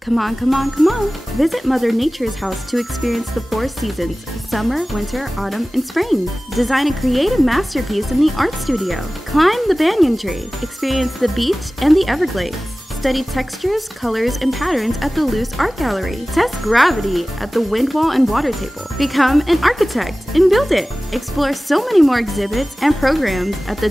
Come on, come on, come on. Visit Mother Nature's house to experience the four seasons summer, winter, autumn, and spring. Design a creative masterpiece in the art studio. Climb the banyan tree. Experience the beach and the Everglades. Study textures, colors, and patterns at the Loose Art Gallery. Test gravity at the wind wall and water table. Become an architect and build it. Explore so many more exhibits and programs at the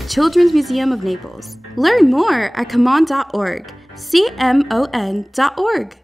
Children's Museum of Naples. Learn more at CMON.org. C M O N.org.